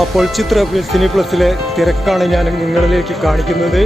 അപ്പോൾ ചിത്ര സിനി പ്ലസിലെ തിരക്കാണ് ഞാൻ നിങ്ങളിലേക്ക് കാണിക്കുന്നത്.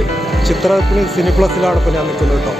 ചിത്ര സിനി പ്ലസിലാണ് ഇപ്പോൾ ഞാൻ നിൽക്കുന്നത് കേട്ടോ.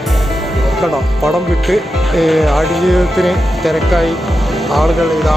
കണ്ടോ പടം വിട്ട് ആടുജീവിതത്തിന് തിരക്കായി ആളുകൾ ഇതാ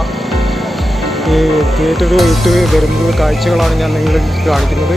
ഈ തിയേറ്ററുകൾ വിട്ട് വരുന്നത് കാഴ്ചകളാണ് ഞാൻ നിങ്ങളിലേക്ക് കാണിക്കുന്നത്.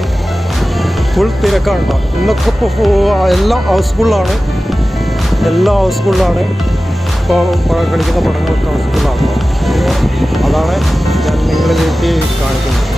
ഫുൾ തിരക്കാണ് കേട്ടോ. ഇന്നൊക്കെ ഇപ്പോൾ എല്ലാം ഹൗസ്ഫുള്ളാണ് എല്ലാം ഹൗസ്ഫുള്ളാണ് ഇപ്പോൾ കളിക്കുന്ന പടങ്ങളൊക്കെ ഹൗസ്ഫുള്ളാണ് കേട്ടോ. അതാണ് ഞാൻ നിങ്ങളിലേക്ക് കാണിക്കുന്നത്.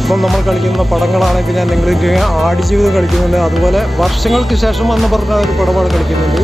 ഇപ്പം നമ്മൾ കളിക്കുന്ന പടങ്ങളാണെങ്കിൽ ഞാൻ നിങ്ങൾക്ക് ആടുജീവിതം കളിക്കുന്നുണ്ട്. അതുപോലെ വർഷങ്ങൾക്ക് ശേഷം എന്ന് പറഞ്ഞ ഒരു പടമാണ് കളിക്കുന്നുണ്ട്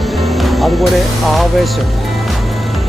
അതുപോലെ ആവേശം.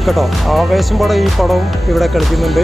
കേട്ടോ? ആവേശം പടം ഈ പടവും ഇവിടെ കളിക്കുന്നുണ്ട്.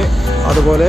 അതുപോലെ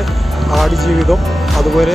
ആടുജീവിതം അതുപോലെ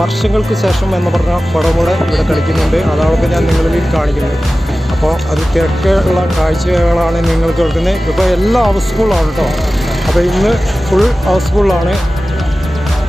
വർഷങ്ങൾക്ക് ശേഷം എന്ന് പറഞ്ഞ പടം കൂടെ ഇവിടെ കളിക്കുന്നുണ്ട്. അതാണ് ഞാൻ നിങ്ങളിൽ കാണിക്കുന്നത്. അപ്പോൾ അത് തിരക്കുള്ള കാഴ്ചകളാണ് നിങ്ങൾ കേൾക്കുന്നത് ഇപ്പോൾ എല്ലാം ഹൗസ്ഫുള്ളാണ് കേട്ടോ. അപ്പോൾ ഇന്ന് ഫുൾ ഹൗസ്ഫുള്ളാണ്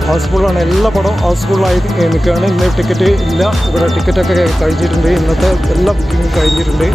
ഹൗസ്ഫുള്ളാണ് എല്ലാ പടവും ഹൗസ്ഫുള്ളായി നിൽക്കുകയാണ്. ഇന്ന് ടിക്കറ്റ് ഇല്ല. ഇവിടെ ടിക്കറ്റൊക്കെ കഴിച്ചിട്ടുണ്ട് ഇന്നത്തെ എല്ലാ ബുക്കിങ്ങും കഴിഞ്ഞിട്ടുണ്ട്.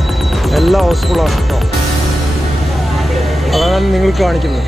എല്ലാം ഹൗസ്ഫുള്ളാണ് കേട്ടോ. അതാണ് നിങ്ങൾക്ക് കാണിക്കുന്നത്.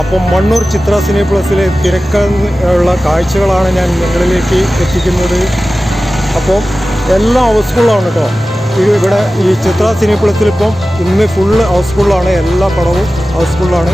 അപ്പം മണ്ണൂർ ചിത്ര സിനി പ്ലസിലെ തിരക്കുള്ള കാഴ്ചകളാണ് ഞാൻ നിങ്ങളിലേക്ക് എത്തിക്കുന്നത്. അപ്പോൾ എല്ലാം ഹൗസ്ഫുള്ളാണ് കേട്ടോ. ഇവിടെ ഈ ചിത്ര സിനി പ്ലസിൽ ഇന്ന് ഫുള്ള് ഹൗസ്ഫുള്ളാണ് എല്ലാ പടവും. ഹൗസ്ഫുള്ളാണ്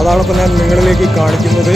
അതാണ് ഞാൻ നിങ്ങളിലേക്ക് കാണിക്കുന്നത്.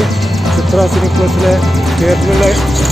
ചിത്ര സിനിപ്ലസിലെ തിയേറ്ററിലെ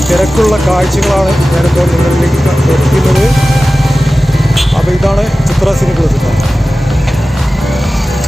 തിരക്കുള്ള കാഴ്ചകളാണ് ഞാനിപ്പോൾ നിങ്ങളിലേക്ക് എത്തിക്കുന്നത്. അപ്പോൾ ഇതാണ് ചിത്ര സിനിപ്ലസ്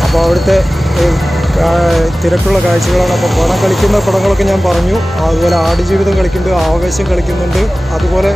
അപ്പോൾ അവിടുത്തെ തിരക്കുള്ള കാഴ്ചകളാണ്. അപ്പോൾ പണം കളിക്കുന്ന പടങ്ങളൊക്കെ ഞാൻ പറഞ്ഞു. അതുപോലെ ആടുജീവിതം കളിക്കുന്നുണ്ട് ആവേശം കളിക്കുന്നുണ്ട്. അതുപോലെ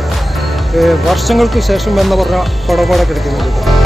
വർഷങ്ങൾക്ക് ശേഷം എന്ന് പറഞ്ഞ പടപാടെ കളിക്കുന്നുണ്ട്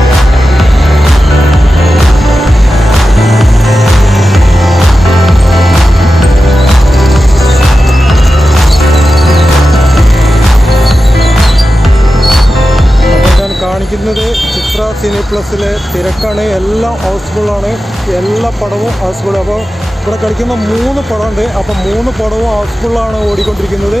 കാണിക്കുന്നത് ചിത്ര സിനി പ്ലസിലെ തിരക്കാണ്. എല്ലാം ഹൗസ്ഫുള്ളാണ് എല്ലാ പടവും ഹൗസ്ഫുൾ. അപ്പോൾ ഇവിടെ കളിക്കുന്ന മൂന്ന് പടമുണ്ട്. അപ്പോൾ മൂന്ന് പടവും ഹൗസ്ഫുള്ളാണ് ഓടിക്കൊണ്ടിരിക്കുന്നത്.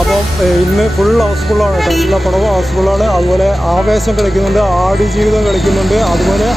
അപ്പം ഇന്ന് ഫുൾ ഹൗസ്ഫുള്ളാണ് എല്ലാ പടവും ഹൗസ്ഫുള്ളാണ് അതുപോലെ ആവേശം കളിക്കുന്നുണ്ട് ആടുജീവിതം കളിക്കുന്നുണ്ട്. അതുപോലെ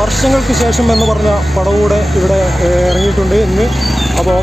വർഷങ്ങൾക്ക് ശേഷം എന്ന് പറഞ്ഞ പടവൂടെ ഇവിടെ ഇറങ്ങിയിട്ടുണ്ട് ഇന്ന്. അപ്പോൾ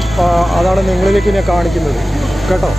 അതാണ് നിങ്ങളിലേക്ക് ഞാൻ കാണിക്കുന്നത്. കേട്ടോ?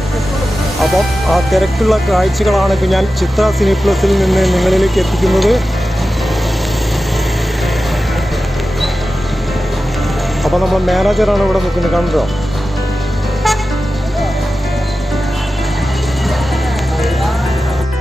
അപ്പം ആ തിരക്കുള്ള കാഴ്ചകളാണ് ഇപ്പോൾ ഞാൻ ചിത്ര സിനിപ്ലസിൽ നിന്ന് നിങ്ങളിലേക്ക് എത്തിക്കുന്നത്. അപ്പം നമ്മൾ മാനേജറാണ് ഇവിടെ നിൽക്കുന്നത് കണ്ടോ?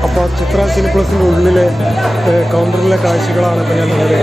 അപ്പോൾ ചിത്ര സിനിപ്ലസിന്റെ ഉള്ളിലെ കൗണ്ടറിലെ കാഴ്ചകളാണ് ഇപ്പോൾ ഞാൻ നിങ്ങളെ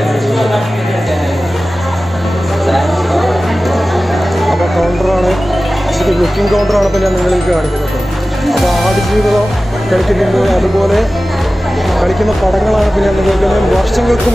അപ്പോൾ കൗണ്ടറാണ് ബുക്കിംഗ് കൗണ്ടറാണ് ഇപ്പോൾ ഞാൻ നിങ്ങളിലേക്ക് കാണിക്കുന്നത്. അപ്പോൾ ആടുജീവിതം കളിക്കുന്നുണ്ട്. അതുപോലെ കളിക്കുന്ന പടങ്ങളാണ് പിന്നെ നിങ്ങൾക്ക് വർഷങ്ങൾക്ക്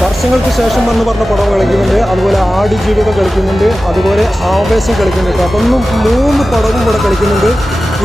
വർഷങ്ങൾക്ക് ശേഷം എന്ന് പറഞ്ഞ പടം കളിക്കുന്നുണ്ട്. അതുപോലെ ആടുജീവിതം കളിക്കുന്നുണ്ട്. അതുപോലെ ആവേശം കളിക്കുന്നുണ്ട്. അതൊന്നും മൂന്ന് പടവും ഇവിടെ കളിക്കുന്നുണ്ട്.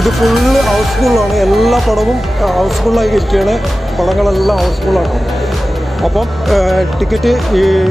ഇത് ഫുള്ള് ഹൗസ്ഫുള്ളാണ് എല്ലാ പടവും ഹൗസ്ഫുള്ളായി ഇരിക്കുകയാണ്. പടങ്ങളെല്ലാം ഹൗസ്ഫുള്ളാണ് അപ്പം ടിക്കറ്റ്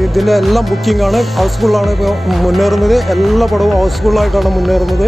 ഇതിന്റെ എല്ലാം ബുക്കിംഗാണ് ഹൗസ്ഫുള്ളാണ് ഇപ്പോൾ മുന്നേറുന്നത്. എല്ലാ പടവും ഹൗസ്ഫുള്ളായിട്ടാണ് മുന്നേറുന്നത്.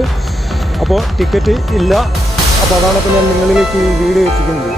അപ്പോൾ ടിക്കറ്റ് ഇല്ല. അപ്പോൾ അതാണ് ഇപ്പോൾ ഞാൻ നിങ്ങളിലേക്ക് ഈ വീഡിയോ എത്തിക്കുന്നത്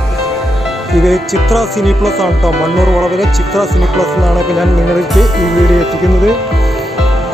ഇത് ചിത്ര സിനി പ്ലസ് ആണ് കേട്ടോ മണ്ണൂർ വളവിലെ ചിത്ര സിനി പ്ലസ് എന്നാണ് ഇപ്പോൾ ഞാൻ നിങ്ങളിലേക്ക് ഈ വീഡിയോ എത്തിക്കുന്നത്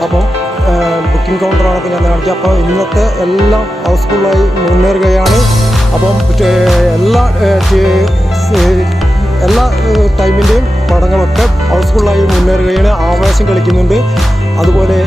അപ്പോൾ ബുക്കിംഗ് കൗണ്ടറാണ് ഇപ്പോൾ ഞാൻ കാണിക്കുക അപ്പോൾ ഇന്നത്തെ എല്ലാം ഹൗസ്ഫുള്ളായി മുന്നേറുകയാണ്. അപ്പം എല്ലാ എല്ലാ ടൈമിന്റെയും പടങ്ങളൊക്കെ ഹൗസ്ഫുള്ളായി മുന്നേറുകയാണ്. ആവേശം കളിക്കുന്നുണ്ട്. അതുപോലെ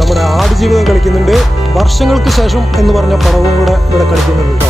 നമ്മുടെ ആടുജീവിതം കളിക്കുന്നുണ്ട്. വർഷങ്ങൾക്ക് ശേഷം എന്ന് പറഞ്ഞ പടവും കൂടെ ഇവിടെ കളിക്കുന്നുണ്ട് കേട്ടോ.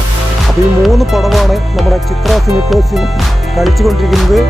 അപ്പോൾ ഈ മൂന്ന് പടമാണ് നമ്മുടെ ചിത്ര സിനിപ്ലസിൽ കളിച്ചുകൊണ്ടിരിക്കുന്നത്.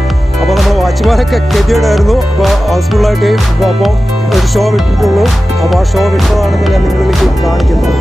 അപ്പോൾ നമ്മുടെ വാച്ച്മാനൊക്കെ കെതിയോടായിരുന്നു. അപ്പോൾ ഹൗസ്ഫുള്ളായിട്ട് അപ്പോൾ ഒരു ഷോ വിട്ടിട്ടുള്ളൂ. അപ്പോൾ ആ ഷോ വിട്ടതാണെന്ന് ഞാൻ നിങ്ങളിലേക്ക് കാണിക്കുന്നത്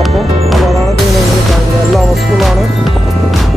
അപ്പൊ അപ്പോൾ അതാണ് ഇപ്പോൾ നിങ്ങൾ കാണിക്കുന്നത്. എല്ലാ ഹൗസ്ഫുള്ളാണ്.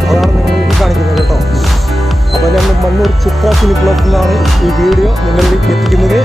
അതാണ് നിങ്ങൾക്ക് കാണിക്കുന്നത് കേട്ടോ. അപ്പോൾ ഞാൻ മണ്ണൂർ ചിത്ര സിനിപ്ലസിലാണ് ഈ വീഡിയോ നിങ്ങളിലേക്ക് എത്തിക്കുന്നത്.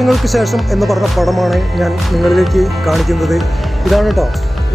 വർഷങ്ങൾക്ക് ശേഷം എന്ന് പറഞ്ഞ പടമാണ് ഞാൻ നിങ്ങളിലേക്ക് കാണിക്കുന്നത്. ഇതാണ് കേട്ടോ.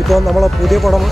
ഇപ്പോൾ നമ്മളെ പുതിയ പടം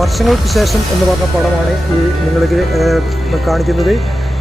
വർഷങ്ങൾക്ക് ശേഷം എന്ന് പറഞ്ഞ പടമാണ് ഈ നിങ്ങൾക്ക് കാണിക്കുന്നത്.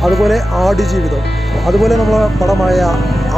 അതുപോലെ ആടുജീവിതം അതുപോലെ നമ്മളെ പടമായ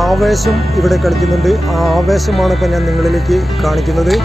ആവേശം ഇവിടെ കളിക്കുന്നുണ്ട്. ആ ആവേശമാണ് ഇപ്പോൾ ഞാൻ നിങ്ങളിലേക്ക് കാണിക്കുന്നത്.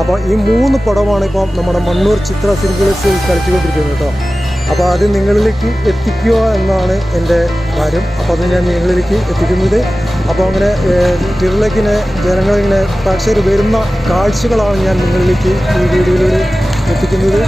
അപ്പോൾ ഈ മൂന്ന് പടമാണ് ഇപ്പോൾ നമ്മുടെ മണ്ണൂർ ചിത്ര സിനിമകളിൽ കളിച്ചുകൊണ്ടിരിക്കുന്നത് കേട്ടോ. അപ്പോൾ അത് നിങ്ങളിലേക്ക് എത്തിക്കുക എന്നാണ് എന്റെ കാര്യം. അപ്പോൾ അത് ഞാൻ നിങ്ങളിലേക്ക് എത്തിക്കുന്നത്. അപ്പോൾ അങ്ങനെ തിരുളിലേക്ക് ഇങ്ങനെ ജനങ്ങളിങ്ങനെ പ്രേക്ഷകർ വരുന്ന കാഴ്ചകളാണ് ഞാൻ നിങ്ങളിലേക്ക് ഈ വീഡിയോയിലൂടെ എത്തിക്കുന്നത്.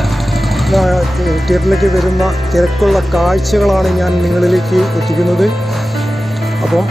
തിയേറ്ററിലേക്ക് വരുന്ന തിരക്കുള്ള കാഴ്ചകളാണ് ഞാൻ നിങ്ങളിലേക്ക് എത്തിക്കുന്നത്. അപ്പം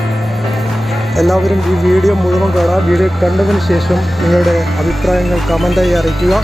എല്ലാവരും ഈ വീഡിയോ മുഴുവൻ കാണാം വീഡിയോ കണ്ടതിന് ശേഷം നിങ്ങളുടെ അഭിപ്രായങ്ങൾ കമന്റായി അറിയിക്കുക.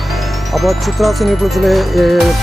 അപ്പോൾ ചിത്ര സിനിപ്ലസിലെ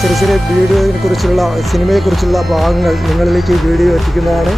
ചെറിയ ചെറിയ വീഡിയോയെ കുറിച്ചുള്ള സിനിമയെക്കുറിച്ചുള്ള ഭാഗങ്ങൾ നിങ്ങളിലേക്ക് വീഡിയോ എത്തിക്കുന്നതാണ്.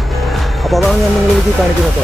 അപ്പോൾ അതാണ് ഞാൻ നിങ്ങളിലേക്ക് കാണിക്കുന്നത്.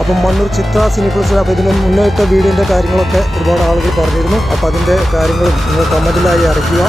അപ്പം മണ്ണൂർ ചിത്ര സിനിപ്ലസിൽ അപ്പോൾ ഇതിന് മുന്നേറ്റ വീടിന്റെ കാര്യങ്ങളൊക്കെ ഒരുപാട് ആളുകൾ പറഞ്ഞിരുന്നു. അപ്പോൾ അതിന്റെ കാര്യങ്ങൾ നിങ്ങൾ കമന്റിലായി അറിയിക്കുക.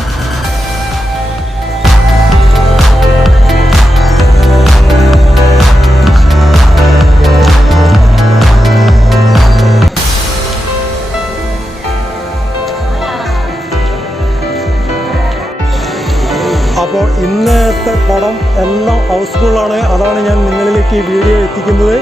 ഇന്നത്തെ പടം എല്ലാം ഹൗസ്ഫുള്ളാണ് അതാണ് ഞാൻ നിങ്ങളിലേക്ക് ഈ വീഡിയോ എത്തിക്കുന്നത്.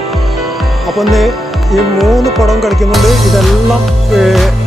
ഇന്ന് ഈ മൂന്ന് പടം കളിക്കുന്നുണ്ട്. ഇതെല്ലാം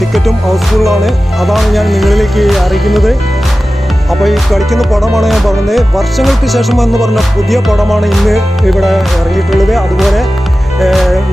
ടിക്കറ്റും ഹൗസ്ഫുള്ളാണ് അതാണ് ഞാൻ നിങ്ങളിലേക്ക് അറിയിക്കുന്നത്. അപ്പോൾ ഈ കളിക്കുന്ന പടമാണ് ഞാൻ പറഞ്ഞത്. വർഷങ്ങൾക്ക് ശേഷം എന്ന് പറഞ്ഞ പുതിയ പടമാണ് ഇന്ന് ഇവിടെ ഇറങ്ങിയിട്ടുള്ളത്. അതുപോലെ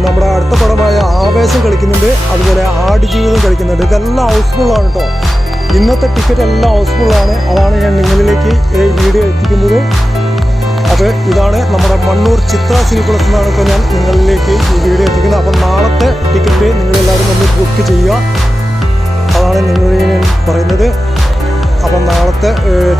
നമ്മുടെ അടുത്ത പടമായ ആവേശം കളിക്കുന്നുണ്ട്. അതുപോലെ ആടുജീവിതം കളിക്കുന്നുണ്ട്. ഇതെല്ലാം ഹൗസ്ഫുള്ളാണ് കേട്ടോ ഇന്നത്തെ ടിക്കറ്റ് എല്ലാം ഹൗസ്ഫുൾ ആണ്. അതാണ് ഞാൻ നിങ്ങളിലേക്ക് ഈ വീഡിയോ എത്തിക്കുന്നത്. അത് ഇതാണ് നമ്മുടെ മണ്ണൂർ ചിത്ര സിനിപ്ലസ് എന്നാണ് ഇപ്പോൾ ഞാൻ നിങ്ങളിലേക്ക് ഈ വീഡിയോ എത്തിക്കുന്നത്. അപ്പം നാളത്തെ ടിക്കറ്റ് നിങ്ങളെല്ലാവരും ഒന്ന് ബുക്ക് ചെയ്യുക. അതാണ് നിങ്ങളോട് ഞാൻ പറയുന്നത്. അപ്പം നാളത്തെ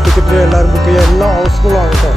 ടിക്കറ്റ് എല്ലാവരും ബുക്ക് ചെയ്യുക. എല്ലാം ഹൗസ്ഫുള്ളാണ് കേട്ടോ.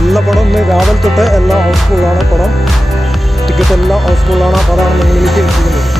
എല്ലാ പടം ഇന്ന് രാവിലെ തൊട്ട് എല്ലാം ഹൗസ്ഫുള്ളാണ് പടം. ടിക്കറ്റ് എല്ലാം ഹൗസ്ഫുള്ളാണ് അപ്പോൾ അതാണ് നിങ്ങളിലേക്ക് എത്തിക്കുന്നത്.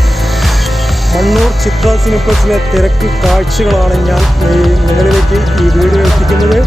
മണ്ണൂർ ചിത്ര സിനിപ്ലസിലെ തിരക്ക് കാഴ്ചകളാണ് ഞാൻ ഈ നിങ്ങളിലേക്ക് ഈ വീഡിയോ എത്തിക്കുന്നത്.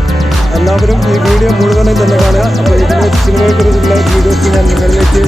എല്ലാവരും ഈ വീഡിയോ മുഴുവനും തന്നെ കാണുക. അപ്പോൾ ഇതിന്റെ സിനിമയെക്കുറിച്ചുള്ള വീഡിയോസ് ഞാൻ നിങ്ങളിലേക്ക്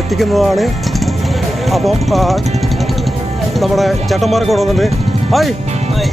എത്തിക്കുന്നതാണ്. അപ്പം നമ്മുടെ ചേട്ടന്മാരെ കൂടെ വന്നിട്ട് ഹായ്.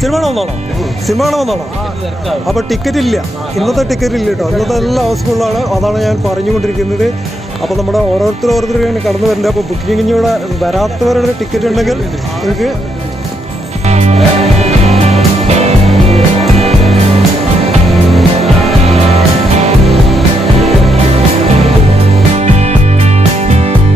സിനിമ വന്നോളാം സിനിമ വന്നോളാം അപ്പോൾ ടിക്കറ്റ് ഇല്ല ഇന്നത്തെ ടിക്കറ്റ് ഇല്ല കേട്ടോ. ഇന്നത്തെ എല്ലാം ഹൗസ്ഫുള്ളാണ് അതാണ് ഞാൻ പറഞ്ഞുകൊണ്ടിരിക്കുന്നത്. അപ്പോൾ നമ്മുടെ ഓരോരുത്തർ ഓരോരുത്തർ കടന്നു വരുന്നുണ്ട് അപ്പോൾ ബുക്കിങ്ങിലൂടെ വരാത്തവരുടെ ടിക്കറ്റ് ഉണ്ടെങ്കിൽ നിങ്ങൾക്ക്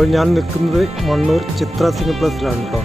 അപ്പോൾ ഞാൻ നിൽക്കുന്നത് മണ്ണൂർ ചിത്ര സിനി പ്ലസിലാണ് കേട്ടോ.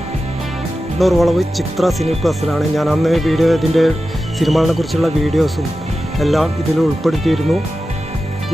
മണ്ണൂർ വളവ് ചിത്ര സിനി പ്ലസിലാണ്. ഞാൻ അന്ന് വീഡിയോ ഇതിന്റെ സിനിമകളെ കുറിച്ചുള്ള വീഡിയോസും എല്ലാം ഇതിൽ ഉൾപ്പെടുത്തിയിരുന്നു.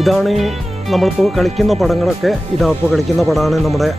ഇതാണ് നമ്മളിപ്പോൾ കളിക്കുന്ന പടങ്ങളൊക്കെ. ഇതാപ്പോൾ കളിക്കുന്ന പടമാണ് നമ്മുടെ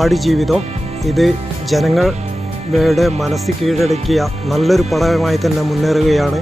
ആടുജീവിതം. ഇത് ജനങ്ങളുടെ മനസ്സ് കീഴടക്കിയ നല്ലൊരു പടമായി തന്നെ മുന്നേറുകയാണ്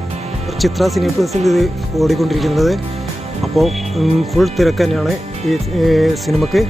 ചിത്ര സിനി പ്ലസിൽ ഇത് ഓടിക്കൊണ്ടിരിക്കുന്നത്. അപ്പോൾ ഫുൾ തിരക്ക് തന്നെയാണ് ഈ സിനിമയ്ക്ക്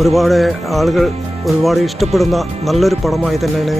ഒരുപാട് ആളുകൾ ഒരുപാട് ഇഷ്ടപ്പെടുന്ന നല്ലൊരു പടമായി തന്നെയാണ്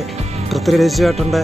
പൃഥ്വിരാജ് ചേട്ടന്റെ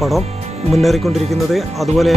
പടം മുന്നേറിക്കൊണ്ടിരിക്കുന്നത്. അതുപോലെ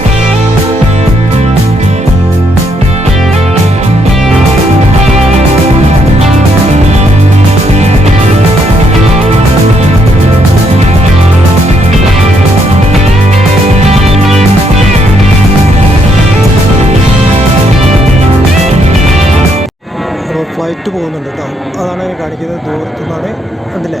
ഫ്ലൈറ്റ് പോകുന്നുണ്ട് കേട്ടോ. അതാണ് ഞാൻ കാണിക്കുന്നത്. ദൂരത്തു നിന്നാണ് കണ്ടില്ലേ?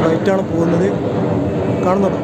ഫ്ലൈറ്റാണ് പോകുന്നത്. കാണുന്നുണ്ടോ?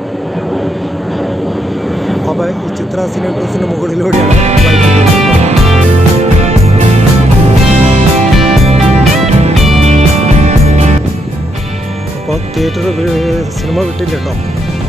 അപ്പോൾ ഈ ചിത്ര സിനിമസിന്റെ മുകളിലൂടെയാണ് ഫ്ലൈറ്റ് അപ്പോൾ തിയേറ്റർ സിനിമ വിട്ടില്ല കേട്ടോ.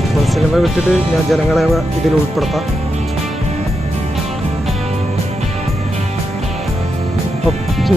അപ്പോൾ സിനിമ വിട്ടിട്ട് ഞാൻ ജനങ്ങളെ ഇതിൽ ഉൾപ്പെടുത്താം.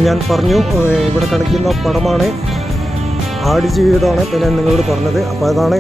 ഞാൻ പറഞ്ഞു ഇവിടെ കളിക്കുന്ന പടമാണ്. ആടുജീവിതമാണ് ഞാൻ നിങ്ങളോട് പറഞ്ഞത്. അപ്പോൾ അതാണ്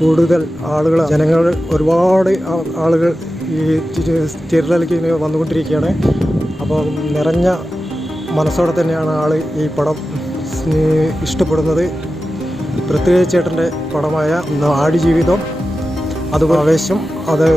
കൂടുതൽ ആളുകൾ ജനങ്ങൾ ഒരുപാട് ആളുകൾ ഈ ഇങ്ങനെ വന്നുകൊണ്ടിരിക്കുകയാണ്. അപ്പോൾ നിറഞ്ഞ മനസ്സോടെ തന്നെയാണ് ആൾ ഈ പടം ഇഷ്ടപ്പെടുന്നത്. പൃഥ്വിരാജ് ചേട്ടന്റെ പടമായ ആടുജീവിതം അതുപോലെ ആവേശം അത്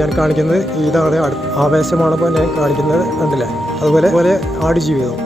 ഞാൻ കാണിക്കുന്നത് ഇതാണ്. ആവേശമാണ് ഇപ്പോൾ ഞാൻ കാണിക്കുന്നത്. കണ്ടില്ലേ? അതുപോലെ പോലെ ആടുജീവിതം.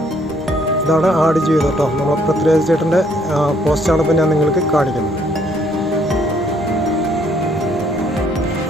ഇതാണ് ആടുജീവിതം കേട്ടോ. നമ്മൾ പൃഥ്വിരാജ് ചേട്ടന്റെ പോസ്റ്റാണ് ഇപ്പോൾ ഞാൻ നിങ്ങൾക്ക് കാണിക്കുന്നത്.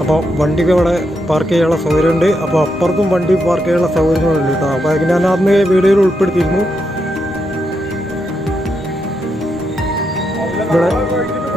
അപ്പോൾ വണ്ടിക്ക് ഇവിടെ പാർക്ക് ചെയ്യാനുള്ള സൗകര്യമുണ്ട്. അപ്പോൾ അപ്പുറത്തും വണ്ടി പാർക്ക് ചെയ്യാനുള്ള സൗകര്യങ്ങളുണ്ട് കേട്ടോ. അപ്പോൾ ഞാൻ അന്ന് വീഡിയോയിൽ ഉൾപ്പെടുത്തിയിരുന്നു.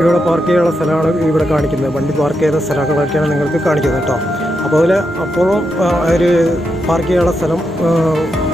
ഇവിടെ പാർക്ക് ചെയ്യാനുള്ള സ്ഥലമാണ് ഇവിടെ കാണിക്കുന്നത്. വണ്ടി പാർക്ക് ചെയ്ത സ്ഥലങ്ങളൊക്കെയാണ് നിങ്ങൾക്ക് കാണിക്കുന്നത് കേട്ടോ. അപ്പോൾ അതിൽ അപ്പോഴും ഒരു പാർക്ക് ചെയ്യാനുള്ള സ്ഥലം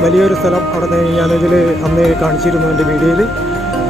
വലിയൊരു സ്ഥലം അവിടെ ഞാനിതിൽ അന്ന് കാണിച്ചിരുന്നു എന്റെ വീഡിയോയിൽ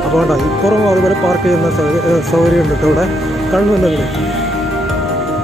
അപ്പോൾ കേട്ടോ ഇപ്പുറം അതുപോലെ പാർക്ക് ചെയ്യുന്ന സൗകര്യമുണ്ട് കേട്ടോ ഇവിടെ. കാണുന്നുണ്ടെങ്കിൽ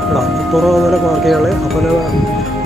കേട്ടോ ഇപ്പുറം അതുപോലെ പാർക്ക് ചെയ്യാനുള്ള അതുപോലെ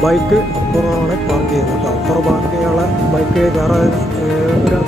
ബൈക്ക് അപ്പുറമാണ് പാർക്ക് ചെയ്യുന്നത് കേട്ടോ. അപ്പുറം പാർക്ക് ചെയ്യാനുള്ള ബൈക്ക് വേറെ ഒരു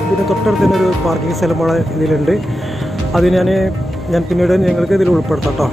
ഇതിന് തൊട്ടടുത്ത് തന്നെ ഒരു പാർക്കിംഗ് സ്ഥലം ഇവിടെ ഇതിലുണ്ട്. അത് ഞാൻ ഞാൻ പിന്നീട് ഞങ്ങൾക്ക് ഇതിൽ ഉൾപ്പെടുത്താം കേട്ടോ.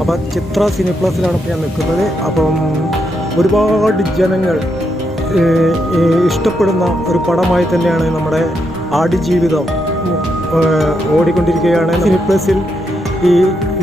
അപ്പോൾ ചിത്ര സിനിപ്ലസിലാണ് ഇപ്പോൾ ഞാൻ നിൽക്കുന്നത്. അപ്പം ഒരുപാട് ജനങ്ങൾ ഇഷ്ടപ്പെടുന്ന ഒരു പടമായി തന്നെയാണ് നമ്മുടെ ആടുജീവിതം ഓടിക്കൊണ്ടിരിക്കുകയാണ്. സിനിപ്ലസിൽ ഈ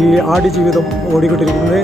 ഈ ആടുജീവിതം ഓടിക്കൊണ്ടിരിക്കുന്നത്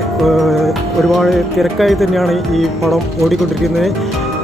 ഒരുപാട് തിരക്കായി തന്നെയാണ് ഈ പടം ഓടിക്കൊണ്ടിരിക്കുന്നത്.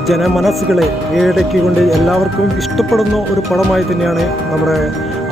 ജനമനസ്സുകളെ കീഴടക്കിക്കൊണ്ട് എല്ലാവർക്കും ഇഷ്ടപ്പെടുന്ന ഒരു പടമായി തന്നെയാണ് നമ്മുടെ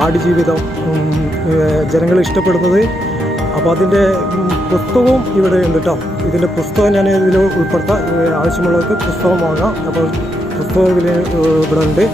ആടുജീവിതം ജനങ്ങൾ ഇഷ്ടപ്പെടുന്നത്. അപ്പോൾ അതിന്റെ പുസ്തകവും ഇവിടെ ഉണ്ട് കേട്ടോ ഇതിന്റെ പുസ്തകം ഞാൻ ഇതിൽ ഉൾപ്പെടുത്താം. ആവശ്യമുള്ളവർക്ക് പുസ്തകം വാങ്ങാം. അപ്പോൾ പുസ്തകം ഇതിൽ ഇവിടെ ഉണ്ട്.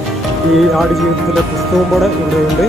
ഈ ആടുജീവിതത്തിന്റെ പുസ്തകം കൂടെ ഇവിടെ ഉണ്ട്.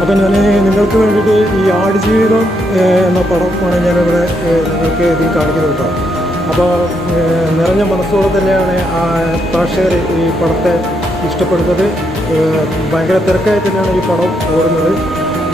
അപ്പം ഞാൻ നിങ്ങൾക്ക് വേണ്ടിയിട്ട് ഈ ആടുജീവിതം എന്ന പടമാണ് ഞാനിവിടെ നിങ്ങൾക്ക് ഇതിൽ കാണിക്കുന്നത് കേട്ടോ അപ്പോൾ നിറഞ്ഞ മനസ്സോടെ തന്നെയാണ് പ്രേക്ഷകർ ഈ പടത്തെ ഇഷ്ടപ്പെടുന്നത്. ഭയങ്കര തിരക്കായി തന്നെയാണ് ഈ പടം ഓടുന്നത്.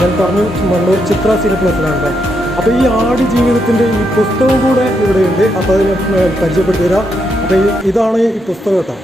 ഞാൻ പറഞ്ഞു മണ്ണൂർ ചിത്ര സിനിപ്ലസിലാണ് അപ്പോൾ ഈ ആട് ജീവിതത്തിന്റെ ഈ പുസ്തകം കൂടെ ഇവിടെയുണ്ട്. അപ്പോൾ അതിനെ പരിചയപ്പെടുത്തി തരാം. അപ്പോൾ ഈ ഇതാണ് ഈ പുസ്തകം കേട്ടോ.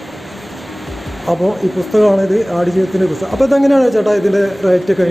അപ്പോൾ ഈ പുസ്തകമാണ് ഇത് ആടുജീവിതത്തിന്റെ പുസ്തകം. അപ്പോൾ ഇതെങ്ങനെയാണ് ചേട്ടാ ഇതിന്റെ റേറ്റ് ഒക്കെ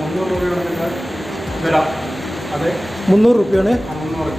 മുന്നൂറ് രൂപയാണ് ആ വില. ആയിട്ട് മുന്നൂറ് രൂപ.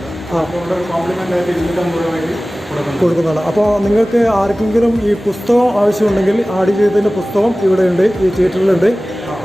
ആ. കൊടുക്കുന്നതാണ് അപ്പോൾ നിങ്ങൾക്ക് ആർക്കെങ്കിലും ഈ പുസ്തകം ആവശ്യമുണ്ടെങ്കിൽ ആടുജീവിതത്തിന്റെ പുസ്തകം ഇവിടെയുണ്ട് ഈ തിയേറ്ററിലുണ്ട്.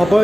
അപ്പോൾ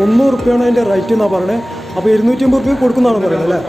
മുന്നൂറ് റുപ്യാണ് അതിന്റെ റേറ്റ് എന്നാണ് പറയുന്നത് അപ്പോൾ ഇരുന്നൂറ്റി അമ്പത് റുപ്യ കൊടുക്കുന്നതാണ് പറയുന്നത് അല്ലേ?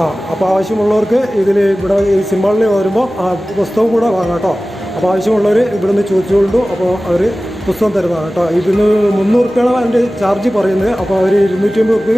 ആ അപ്പോൾ ആവശ്യമുള്ളവർക്ക് ഇതിൽ ഇവിടെ ഈ സിനിമകളിൽ വരുമ്പോൾ ആ പുസ്തകം കൂടെ വാങ്ങാം കേട്ടോ. അപ്പോൾ ആവശ്യമുള്ളവർ ഇവിടെ നിന്ന് ചോദിച്ചുകൊണ്ടു അപ്പോൾ അവർ പുസ്തകം തരുന്നതാണ് കേട്ടോ. ഇതിന് മുന്നൂറ് റുപ്യാണ് അതിന്റെ ചാർജ് പറയുന്നത്. അപ്പോൾ അവർ ഇരുന്നൂറ്റി അമ്പത് റുപ്യ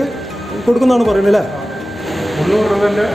കൊടുക്കുന്നതാണ് പറയുന്നത് അല്ലേ? മുന്നൂറ് രൂപേന്റെ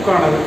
ബുക്കാണത്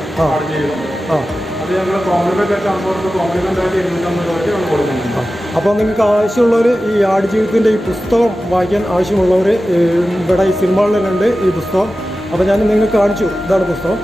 അത് ഞങ്ങൾ കോംപ്ലിമെന്റ് ആയിട്ട് അമ്പത് രൂപ കോംപ്ലിമെന്റ് ആയിട്ട് ഇരുന്നൂറ്റമ്പത് രൂപയ്ക്ക് നമ്മൾ കൊടുക്കുന്നുണ്ട്. അപ്പോൾ നിങ്ങൾക്ക് ആവശ്യമുള്ളവർ ഈ ആട് ജീവിതത്തിന്റെ ഈ പുസ്തകം വായിക്കാൻ ആവശ്യമുള്ളവർ ഇവിടെ ഈ സിനിമകളിലുണ്ട് ഈ പുസ്തകം. അപ്പോൾ ഞാൻ നിങ്ങൾക്ക് കാണിച്ചു. ഇതാണ് പുസ്തകം.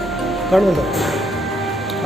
കാണുന്നുണ്ടോ?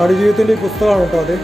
ആടുജീവിതത്തിന്റെ ഈ പുസ്തകമാണ് കേട്ടോ അത്.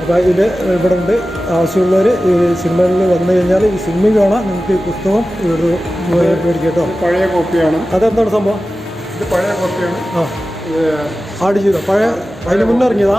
അപ്പോൾ ഇതിൽ ഇവിടെ ഉണ്ട്. ആവശ്യമുള്ളവർ ഈ സിനിമകളിൽ വന്നു കഴിഞ്ഞാൽ ഈ സിനിമയും കാണാം. നിങ്ങൾക്ക് ഈ പുസ്തകം ഇവിടെ മേടിക്കാം കേട്ടോ. ഇത് പഴയ കോപ്പിയാണ്. അതെന്താണ് സംഭവം? ഇത് പഴയ കോപ്പിയാണ്. ആ. ഇത് ചെയ്തോ പഴയ അതിന് മുന്നേ ഇറങ്ങിയതാ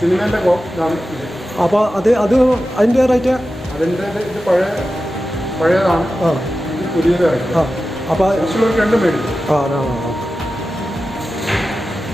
സിനിമേന്റെ അപ്പോൾ അത് അത് അതിന്റെ റേറ്റ് അതിന്റെ ഇത് പഴയ പഴയതാണ്. ആ. പുതിയത് ആ. അപ്പോൾ രണ്ടും മേടിക്കും ആ.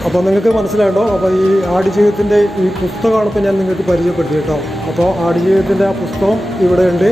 അപ്പോൾ നിങ്ങൾക്ക് മനസ്സിലായിട്ടോ അപ്പോൾ ഈ ആടുജീവിതത്തിന്റെ ഈ പുസ്തകമാണ് ഇപ്പോൾ ഞാൻ നിങ്ങൾക്ക് പരിചയപ്പെടുത്തി കേട്ടോ. അപ്പോൾ ആടുജീവിതത്തിന്റെ ആ പുസ്തകം ഇവിടെ ഉണ്ട്.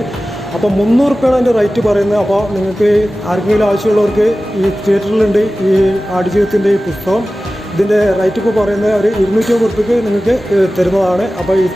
അപ്പോൾ മുന്നൂറ് റുപ്യാണ് അതിന്റെ റേറ്റ് പറയുന്നത്. അപ്പോൾ നിങ്ങൾക്ക് ആർക്കെങ്കിലും ആവശ്യമുള്ളവർക്ക് ഈ തിയേറ്ററിലുണ്ട് ഈ ആടുജീവിതത്തിന്റെ ഈ പുസ്തകം. ഇതിന്റെ റേറ്റ് ഇപ്പോൾ പറയുന്നത് ഒരു ഇരുന്നൂറ്റി അമ്പത് റുപ്യക്ക് നിങ്ങൾക്ക് തരുന്നതാണ്. അപ്പോൾ ഈ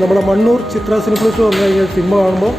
നമ്മുടെ മണ്ണൂർ ചിത്ര സിനിപ്ലസ് വന്നു കഴിഞ്ഞാൽ സിനിമ കാണുമ്പോൾ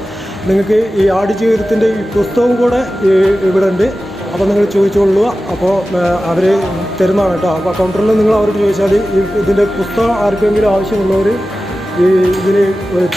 നിങ്ങൾക്ക് ഈ ആടുജീവിതത്തിന്റെ ഈ പുസ്തകവും കൂടെ ഇവിടെ ഉണ്ട് അപ്പോൾ നിങ്ങൾ ചോദിച്ചോളൂ അപ്പോൾ അവർ തരുന്നതാണ് കേട്ടോ. അപ്പോൾ കൗണ്ടറിൽ നിങ്ങൾ അവരോട് ചോദിച്ചാൽ ഈ ഇതിന്റെ പുസ്തകം ആർക്കെങ്കിലും ആവശ്യമുള്ളവർ ഈ ഇതിൽ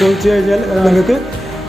ചോദിച്ചു കഴിഞ്ഞാൽ നിങ്ങൾക്ക്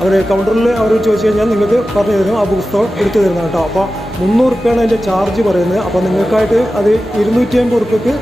അവർ കൗണ്ടറിൽ അവർ ചോദിച്ചു കഴിഞ്ഞാൽ നിങ്ങൾക്ക് പറഞ്ഞു തരും ആ പുസ്തകം എടുത്തു തരുന്ന കേട്ടോ അപ്പോൾ മുന്നൂറ് റുപ്യാണ് അതിന്റെ ചാർജ് പറയുന്നത്. അപ്പോൾ നിങ്ങൾക്കായിട്ട് അത് ഇരുന്നൂറ്റി അമ്പത് റുപ്യക്ക്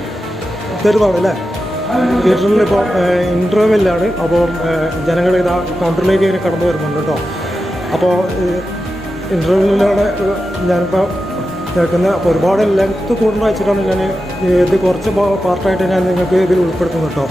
തരുന്നതാണ് അല്ലേ? തിയേറ്ററിൽ ഇപ്പോൾ ഇന്റർവെല്ലാണ് അപ്പോൾ ജനങ്ങൾ ഇതാ കൗണ്ടറിലേക്ക് ഇങ്ങനെ കടന്നു വരുന്നുണ്ട് കേട്ടോ അപ്പോൾ ഇന്റർവെല്ലിലാണ് ഞാനിപ്പോൾ കേൾക്കുന്നത് അപ്പോൾ ഒരുപാട് ലെങ്ത്ത് കൂടുതൽ വെച്ചിട്ടാണ് ഞാൻ ഇത് കുറച്ച് പാർട്ടായിട്ട് ഞാൻ നിങ്ങൾക്ക് ഇതിൽ ഉൾപ്പെടുത്തുന്നു കേട്ടോ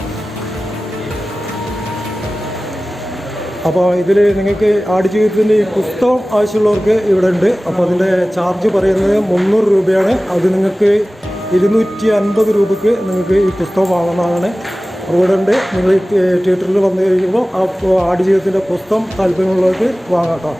അപ്പോൾ ഇതിൽ നിങ്ങൾക്ക് ആടുജീവിതത്തിന്റെ ഈ പുസ്തകം ആവശ്യമുള്ളവർക്ക് ഇവിടെ ഉണ്ട്. അപ്പോൾ അതിന്റെ ചാർജ് പറയുന്നത് മുന്നൂറ് രൂപയാണ്. അത് നിങ്ങൾക്ക് ഇരുന്നൂറ്റി അൻപത് രൂപയ്ക്ക് നിങ്ങൾക്ക് ഈ പുസ്തകം വാങ്ങുന്നതാണ്. ഇവിടെ ഉണ്ട്. നിങ്ങൾ തിയേറ്ററിൽ വന്നു കഴിയുമ്പോൾ ആ ആടുജീവിതത്തിന്റെ പുസ്തകം താല്പര്യമുള്ളവർക്ക് വാങ്ങാം കേട്ടോ.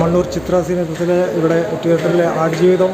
മണ്ണൂർ ചിത്ര സിനിമസിലെ ഇവിടെ തിയേറ്ററിലെ ആടുജീവിതം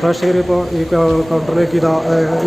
പ്രേക്ഷകർ ഇപ്പോൾ ഈ കൗണ്ടറിലേക്ക് ഇതാ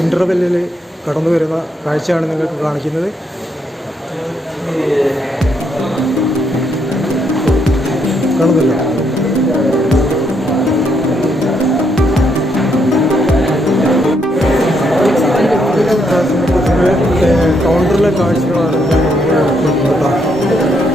ഇന്റർവെല്ലിൽ കടന്നു വരുന്ന കാഴ്ചയാണ് നിങ്ങൾക്ക് കാണിക്കുന്നത്. കാണുന്നില്ല. കൗണ്ടറിലെ കാഴ്ചകളാണ് ഞാൻ നിങ്ങൾക്ക്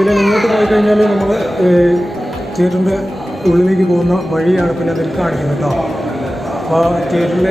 ഇതിൽ മുന്നോട്ട് പോയി കഴിഞ്ഞാൽ നമ്മൾ തിയേറ്ററിന്റെ ഉള്ളിലേക്ക് പോകുന്ന വഴിയാണ് പിന്നെ അതിൽ കാണിക്കുന്നത് കേട്ടോ അപ്പോൾ തിയേറ്ററിൽ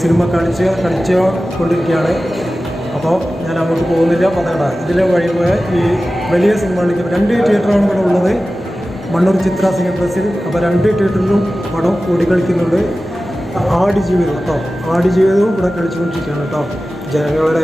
സിനിമ കളിച്ച് കളിച്ച് കൊണ്ടിരിക്കുകയാണ്. അപ്പോൾ ഞാൻ അങ്ങോട്ട് പോകുന്നില്ല. പതകട ഇതിലെ വഴി പോയ ഈ വലിയ സിനിമകളിലേക്ക് രണ്ട് തിയേറ്ററാണ് ഇവിടെ ഉള്ളത്. മണ്ണൂർ ചിത്ര സിനിപ്ലസിൽ. അപ്പോൾ രണ്ട് തിയേറ്ററിലും പടം ഓടിക്കളിക്കുന്നുണ്ട് ആടുജീവിതം കേട്ടോ ആടുജീവിതവും ഇവിടെ കളിച്ചുകൊണ്ടിരിക്കുകയാണ് കേട്ടോ ജനങ്ങളുടെ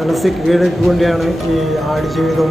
മനസ്സിൽ കീഴടക്കിക്കൊണ്ടാണ് ഈ ആടുജീവിതം.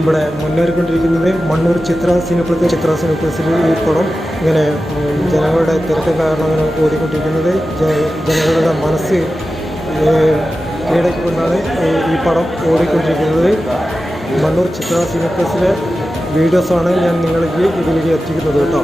ഇവിടെ മുന്നേറിക്കൊണ്ടിരിക്കുന്നത് മണ്ണൂർ ചിത്ര സിനിപ്ലസ് ചിത്ര സിനിപ്ലസിൽ ഈ പടം. ഇങ്ങനെ ജനങ്ങളുടെ തിരക്ക് കാരണം ഇങ്ങനെ ഓടിക്കൊണ്ടിരിക്കുന്നത് ജനങ്ങളുടെ മനസ്സ് കീഴടക്കിക്കൊണ്ടാണ് ഈ- പടം ഓടിക്കൊണ്ടിരിക്കുന്നത്. മണ്ണൂർ ചിത്ര സിനിപ്ലസിലെ വീഡിയോസാണ് ഞാൻ നിങ്ങൾക്ക് ഇതിലേക്ക് എത്തിക്കുന്നത് കേട്ടോ.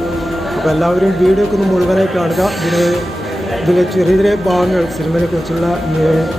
അപ്പോൾ എല്ലാവരും വീഡിയോ ഒക്കെ ഒന്ന് മുഴുവനായി കാണുക. ഇതിന് ഇതിലെ ചെറിയ ചെറിയ ഭാഗങ്ങൾ സിനിമയെ കുറിച്ചുള്ള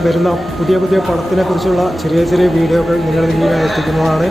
വരുന്ന പുതിയ പുതിയ പടത്തിനെക്കുറിച്ചുള്ള ചെറിയ ചെറിയ വീഡിയോകൾ നിങ്ങളിലേക്ക് എത്തിക്കുന്നതാണ്.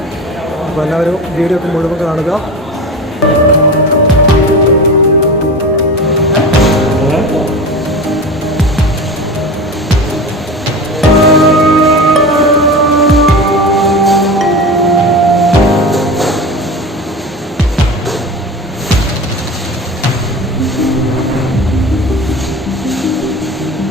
അപ്പോൾ എല്ലാവരും വീഡിയോ ഒക്കെ മുഴുവൻ കാണുക.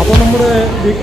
അപ്പോൾ നമ്മുടെ ബി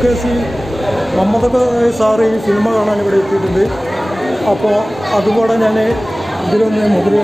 കെ സി സാറ് ഈ സിനിമ കാണാൻ ഇവിടെ എത്തിയിട്ടുണ്ട്. അപ്പോൾ അതുകൂടെ ഞാൻ ഇതിലൊന്ന് മുതിരി.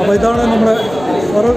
അപ്പോൾ ഇതാണ് നമ്മുടെ സാറ്.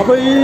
അപ്പോൾ ഈ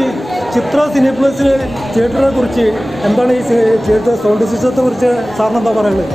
ചിത്ര സിനിപ്ലസ് തിയേറ്ററിനെ കുറിച്ച് എന്താണ് ഈ തിയേറ്റർ സൗണ്ട് സിസ്റ്റത്തെ കുറിച്ച് സാറിന് എന്താ പറയുന്നത്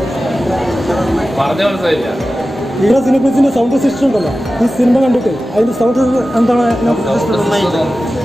ഈ സിനിപ്ലസിന്റെ സൗണ്ട് സിസ്റ്റം ഉണ്ടല്ലോ. ഈ സിനിമ കണ്ടിട്ട് അതിന്റെ സൗണ്ട് എന്താണ്?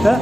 ഏ?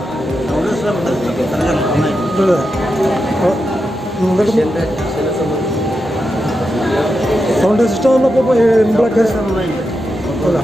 സൗണ്ട് സിസ്റ്റം ഉള്ളപ്പോൾ നമ്മളൊക്കെ അല്ല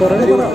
പറയണേ പറ.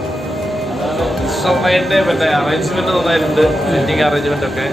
സമയത്തെ മറ്റേ അറേഞ്ച്മെന്റ് നന്നായിട്ടുണ്ട് സെറ്റിംഗ് അറേഞ്ച്മെന്റ് ഒക്കെ.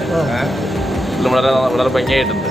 വളരെ വളരെ ഭംഗിയായിട്ടുണ്ട്.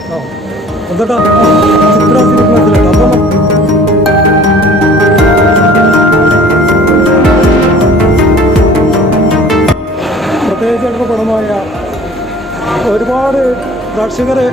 പ്രത്യേകിച്ചുള്ള പടമായ ഒരുപാട് പ്രേക്ഷകരെ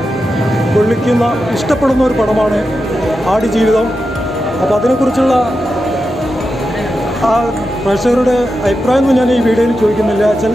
കൊള്ളിക്കുന്ന ഇഷ്ടപ്പെടുന്ന ഒരു പടമാണ് ആടുജീവിതം അപ്പോൾ അതിനെക്കുറിച്ചുള്ള ആ പ്രേക്ഷകരുടെ അഭിപ്രായം ഒന്നും ഞാൻ ഈ വീഡിയോയിൽ ചോദിക്കുന്നില്ല. വെച്ചാൽ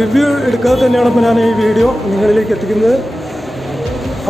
റിവ്യൂ എടുക്കാതെ തന്നെയാണ് ഇപ്പോൾ ഞാൻ ഈ വീഡിയോ നിങ്ങളിലേക്ക് എത്തിക്കുന്നത്.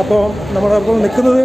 അപ്പോൾ നമ്മുടെ അപ്പോൾ നിൽക്കുന്നത്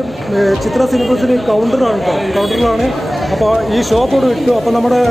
ചിത്ര സിനിമസിൽ കൗണ്ടറാണ് കേട്ടോ. കൗണ്ടറിലാണ്. അപ്പോൾ ഈ ഷോപ്പോട് വിട്ടു അപ്പോൾ നമ്മുടെ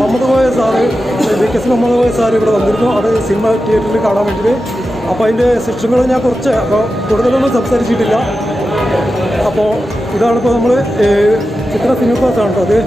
Mammad Koya sir V K C Muhammad sir ഇവിടെ വന്നിരുന്നു. അത് സിനിമ തിയേറ്ററിൽ കാണാൻ വേണ്ടിയിട്ട് അപ്പോൾ അതിന്റെ സെക്ഷനുകൾ ഞാൻ കുറച്ച് അപ്പോൾ കൂടുതലൊന്നും സംസാരിച്ചിട്ടില്ല. അപ്പോൾ ഇതാണിപ്പോൾ നമ്മൾ ചിത്ര സിനിമാസ് ആണ് അത്.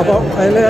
അപ്പോൾ അതിലെ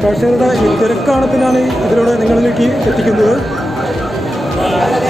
പ്രേക്ഷകരുടെ ഈ തിരക്കാണ് പിന്നെ ഇതിലൂടെ നിങ്ങളിലേക്ക് എത്തിക്കുന്നത്.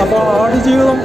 അപ്പോൾ ആടുജീവിതം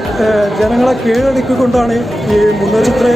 ജനങ്ങളെ കീഴടക്കിക്കൊണ്ടാണ് ഈ മുന്നൂറ് ചിത്ര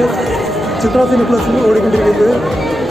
ചിത്ര സിനിപ്ലസിൽ ഓടിക്കൊണ്ടിരിക്കുന്നത്.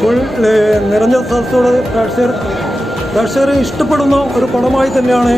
ഫുൾ നിറഞ്ഞ സദസ്സോട് പ്രേക്ഷകർ പ്രേക്ഷകർ ഇഷ്ടപ്പെടുന്ന ഒരു പടമായി തന്നെയാണ്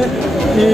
ഈ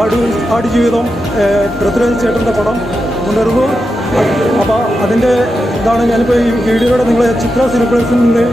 ആടു ആടുജീവിതം പൃഥ്വിരാജ് ചേട്ടന്റെ പടം മുന്നേറുന്നു അപ്പോൾ അതിന്റെ ഇതാണ് ഞാനിപ്പോൾ ഈ വീഡിയോയുടെ നിങ്ങളെ ചിത്ര സിനിപ്ലസിൽ നിന്ന്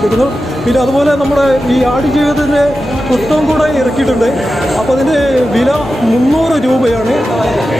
കിട്ടുന്നു പിന്നെ അതുപോലെ നമ്മുടെ ഈ ആടുജീവിതത്തിന്റെ പുസ്തകം കൂടെ ഇറക്കിയിട്ടുണ്ട്. അപ്പോൾ അതിന്റെ വില മുന്നൂറ് രൂപയാണ്.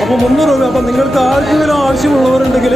അപ്പോൾ മുന്നൂറ് രൂപ അപ്പോൾ നിങ്ങൾക്ക് ആർക്കെങ്കിലും ആവശ്യമുള്ളവരുണ്ടെങ്കിൽ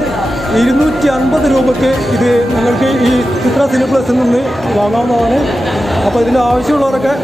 ഇരുന്നൂറ്റി അൻപത് രൂപയ്ക്ക് ഇത് നിങ്ങൾക്ക് ഈ ചിത്ര സിനിപ്ലസിൽ നിന്ന് വാങ്ങാവുന്നതാണ്. അപ്പോൾ ഇതിന്റെ ആവശ്യമുള്ളവരൊക്കെ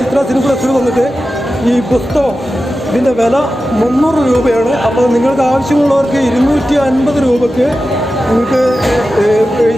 ചിത്ര സിനിപ്ലസിൽ വന്നിട്ട് ഈ പുസ്തകം ഇതിന്റെ വില മുന്നൂറ് രൂപയാണ്. അപ്പോൾ നിങ്ങൾക്ക് ആവശ്യമുള്ളവർക്ക് ഇരുന്നൂറ്റി അൻപത് രൂപയ്ക്ക് നിങ്ങൾക്ക്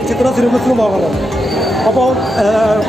ചിത്ര സിനിമസിന് വാങ്ങണം അപ്പോൾ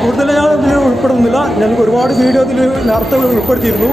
കൂടുതൽ ഞാൻ ഇതിൽ ഉൾപ്പെടുന്നില്ല. ഞങ്ങൾക്ക് ഒരുപാട് വീഡിയോ ഇതിൽ നേരത്തെ ഉൾപ്പെടുത്തിയിരുന്നു.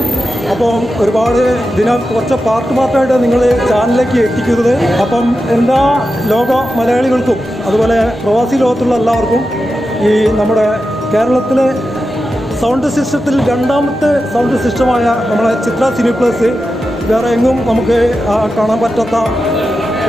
അപ്പോൾ ഒരുപാട് ഇതിനെ കുറച്ച് പാർട്ട് പാർട്ടായിട്ട് നിങ്ങൾ ചാനലിലേക്ക് എത്തിക്കുന്നത്. അപ്പം എല്ലാ ലോക മലയാളികൾക്കും അതുപോലെ പ്രവാസി ലോകത്തുള്ള എല്ലാവർക്കും ഈ നമ്മുടെ കേരളത്തിലെ സൗണ്ട് സിസ്റ്റത്തിൽ രണ്ടാമത്തെ സൗണ്ട് സിസ്റ്റമായ നമ്മളെ ചിത്ര സിനി പ്ലസ് വേറെ എങ്ങും നമുക്ക് കാണാൻ പറ്റാത്ത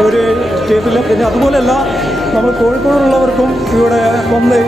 ഒരു സ്റ്റേറ്റിൽ പിന്നെ അതുപോലെയല്ല നമ്മൾ കോഴിക്കോടുള്ളവർക്കും ഇവിടെ വന്ന്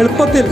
എളുപ്പത്തിൽ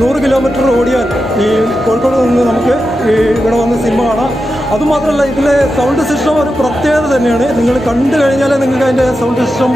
നൂറ് കിലോമീറ്റർ ഓടിയാൽ ഈ കോഴിക്കോട് നിന്ന് നമുക്ക് ഈ ഇവിടെ വന്ന് സിനിമ കാണാം. അതുമാത്രമല്ല ഇതിലെ സൗണ്ട് സിസ്റ്റം ഒരു പ്രത്യേകത തന്നെയാണ്. നിങ്ങൾ കണ്ടു കഴിഞ്ഞാലേ നിങ്ങൾക്ക് അതിന്റെ സൗണ്ട് സിസ്റ്റം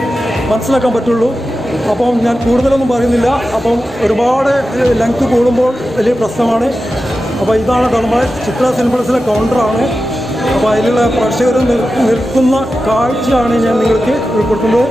മനസ്സിലാക്കാൻ പറ്റുള്ളൂ. അപ്പം ഞാൻ കൂടുതലൊന്നും പറയുന്നില്ല. അപ്പം ഒരുപാട് ലെങ്ത് കൂടുമ്പോൾ വലിയ പ്രശ്നമാണ്. അപ്പോൾ ഇതാണ് നമ്മുടെ ചിത്ര സിനിമസിലെ കൗണ്ടറാണ് അപ്പോൾ അതിലുള്ള പ്രേക്ഷകർ നിൽ- നിൽക്കുന്ന കാഴ്ചയാണ് ഞാൻ നിങ്ങൾക്ക് ഉൾപ്പെടുത്തുന്നത്.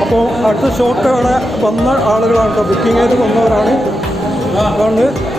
അപ്പോൾ അടുത്ത ഷോട്ട് അവിടെ വന്ന ആളുകളാണ് കേട്ടോ. ബുക്കിംഗ് ചെയ്ത് വന്നവരാണ്. അതുകൊണ്ട്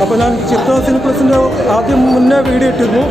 അപ്പോൾ ഞാൻ ചിത്ര സിനിപ്ലസിന്റെ ആദ്യം മുന്നേ വീഡിയോ ഇട്ടിരുന്നു.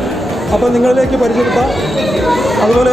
അപ്പോൾ നിങ്ങളിലേക്ക് പരിചയപ്പെട്ടാം അതുപോലെ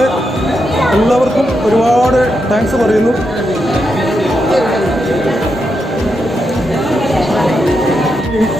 എല്ലാവർക്കും ഒരുപാട് താങ്ക്സ് പറയുന്നു.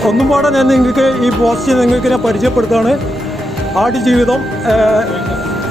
ഒന്നും പാടെ ഞാൻ നിങ്ങൾക്ക് ഈ പോസ്റ്റ് നിങ്ങൾക്ക് ഞാൻ പരിചയപ്പെടുത്താണ്. ആടുജീവിതം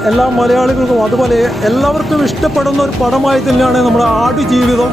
എല്ലാ മലയാളികൾക്കും അതുപോലെ എല്ലാവർക്കും ഇഷ്ടപ്പെടുന്ന ഒരു പടമായി തന്നെയാണ് നമ്മുടെ ആടുജീവിതം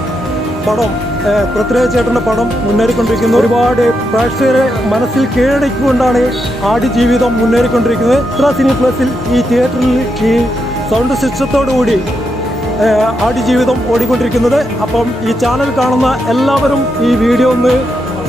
പടം. പൃഥ്വിരാജ് ചേട്ടന്റെ പടം മുന്നേറിക്കൊണ്ടിരിക്കുന്നത് ഒരുപാട് പ്രേക്ഷകരെ മനസ്സിൽ കീഴടക്കിക്കൊണ്ടാണ് ആടുജീവിതം മുന്നേറിക്കൊണ്ടിരിക്കുന്നത്. ഇത്ര സിനി പ്ലസിൽ ഈ തിയേറ്ററിൽ ഈ സൗണ്ട് സിസ്റ്റത്തോടുകൂടി ആടുജീവിതം ഓടിക്കൊണ്ടിരിക്കുന്നത്. അപ്പം ഈ ചാനൽ കാണുന്ന എല്ലാവരും ഈ വീഡിയോ ഒന്ന്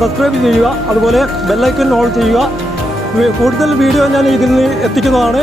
സബ്സ്ക്രൈബ് ചെയ്യുക അതുപോലെ ബെല്ലൈക്കൺ ഓൺ ചെയ്യുക. കൂടുതൽ വീഡിയോ ഞാൻ ഇതിൽ നിന്ന് എത്തിക്കുന്നതാണ്.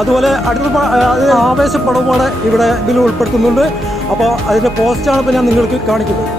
അതുപോലെ അടുത്ത അത് ആവേശപ്പടവുമാണ് ഇവിടെ ഇതിൽ ഉൾപ്പെടുത്തുന്നുണ്ട്. അപ്പോൾ അതിന്റെ പോസ്റ്റാണ് ഇപ്പോൾ ഞാൻ നിങ്ങൾക്ക് കാണിക്കുന്നത്.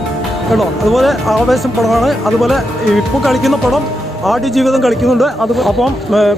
കേട്ടോ? അതുപോലെ ആവേശം പടമാണ്. അതുപോലെ ഇപ്പോൾ കളിക്കുന്ന പടം ആടി ജീവിതം കളിക്കുന്നുണ്ട്. അത് അപ്പം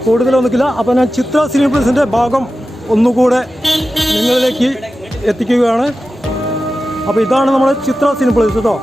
കൂടുതലൊന്നുമില്ല അപ്പോൾ ഞാൻ ചിത്ര സിനിമസിന്റെ ഭാഗം ഒന്നുകൂടെ നിങ്ങളിലേക്ക് എത്തിക്കുകയാണ്. അപ്പോൾ ഇതാണ് നമ്മുടെ ചിത്ര സിനിമ കേട്ടോ?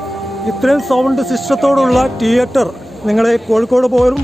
ഇത്രയും സൗണ്ട് സിസ്റ്റത്തോടുള്ള തിയേറ്റർ നിങ്ങളെ കോഴിക്കോട് പോലും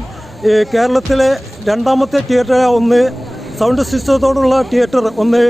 കേരളത്തിലെ രണ്ടാമത്തെ തിയേറ്റർ ഒന്ന് സൗണ്ട് സിസ്റ്റത്തോടുള്ള തിയേറ്റർ ഒന്ന്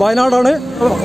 വയനാടാണ്.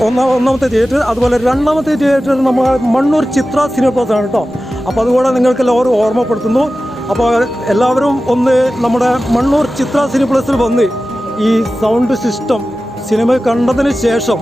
ഒന്നാ ഒന്നാമത്തെ തിയേറ്റർ അതുപോലെ രണ്ടാമത്തെ തിയേറ്റർ നമ്മൾ മണ്ണൂർ ചിത്ര സിനിമാസാണ് കേട്ടോ അപ്പോൾ അതുകൂടെ നിങ്ങൾക്ക് എല്ലാവരും ഓർമ്മപ്പെടുത്തുന്നു. അപ്പോൾ എല്ലാവരും ഒന്ന് നമ്മുടെ മണ്ണൂർ ചിത്ര സിനിപ്ലസിൽ വന്ന് ഈ സൗണ്ട് സിസ്റ്റം സിനിമ കണ്ടതിന് ശേഷം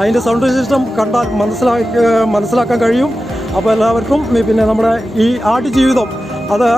അതിന്റെ സൗണ്ട് സിസ്റ്റം കണ്ടാൽ മനസ്സിലാക്കി മനസ്സിലാക്കാൻ കഴിയും. അപ്പോൾ എല്ലാവർക്കും പിന്നെ നമ്മുടെ ഈ ആടുജീവിതം അത്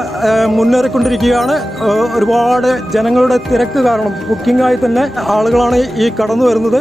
മുന്നേറിക്കൊണ്ടിരിക്കുകയാണ്. ഒരുപാട് ജനങ്ങളുടെ തിരക്ക് കാരണം ബുക്കിംഗായി തന്നെ ആളുകളാണ് ഈ കടന്നു വരുന്നത്.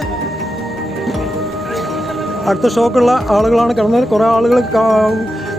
അടുത്ത ഷോക്കുള്ള ആളുകളാണ് കിടന്നത്. കുറേ ആളുകൾ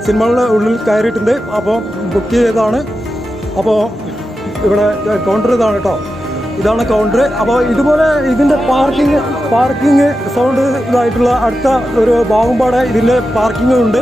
സിനിമകളുടെ ഉള്ളിൽ കയറിയിട്ടുണ്ട്. അപ്പോൾ ബുക്ക് ചെയ്തതാണ്. അപ്പോൾ ഇവിടെ കൗണ്ടർ ഇതാണ് കേട്ടോ. ഇതാണ് കൗണ്ടർ അപ്പോൾ ഇതുപോലെ ഇതിന്റെ പാർക്കിംഗ് പാർക്കിംഗ് സൗണ്ട് ഇതായിട്ടുള്ള അടുത്ത ഒരു ഭാഗമ്പാടെ ഇതിന്റെ പാർക്കിംഗ് ഉണ്ട്.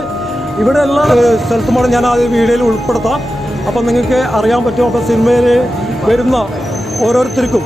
ഇവിടെ എല്ലാ സ്ഥലത്തുമാണ് ഞാൻ ആദ്യം വീഡിയോയിൽ ഉൾപ്പെടുത്താം. അപ്പം നിങ്ങൾക്ക് അറിയാൻ പറ്റും അപ്പോൾ സിനിമയിൽ വരുന്ന ഓരോരുത്തർക്കും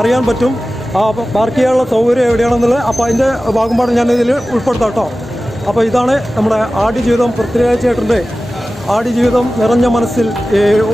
അറിയാൻ പറ്റും ആ പാർക്ക് ചെയ്യാനുള്ള സൗകര്യം എവിടെയാണെന്നുള്ളത്. അപ്പോൾ അതിന്റെ ഭാഗമാണ് ഞാൻ ഇതിൽ ഉൾപ്പെടുത്താം കേട്ടോ. അപ്പോൾ ഇതാണ് നമ്മുടെ ആടുജീവിതം പൃഥ്വിരാജ് ചേട്ടന്റെ ആടുജീവിതം നിറഞ്ഞ മനസ്സിൽ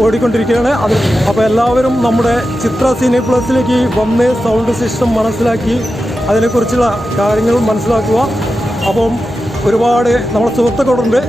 ഓടിക്കൊണ്ടിരിക്കുകയാണ്. അത് അപ്പോൾ എല്ലാവരും നമ്മുടെ ചിത്ര സിനി പ്ലസിലേക്ക് വന്ന് സൗണ്ട് സിസ്റ്റം മനസ്സിലാക്കി അതിനെക്കുറിച്ചുള്ള കാര്യങ്ങൾ മനസ്സിലാക്കുക. അപ്പം ഒരുപാട് നമ്മുടെ സുഹൃത്തുക്കളുണ്ട്.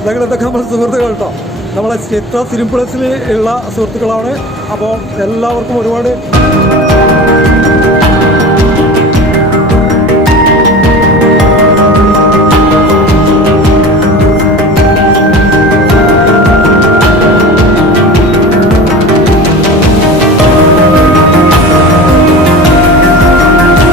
ഇതൊക്കെ ഇതൊക്കെ നമ്മുടെ സുഹൃത്തുക്കൾ കേട്ടോ. നമ്മളെ ചിത്ര സിനി പ്ലസിൽ ഉള്ള സുഹൃത്തുക്കളാണ്. അപ്പോൾ എല്ലാവർക്കും ഒരുപാട്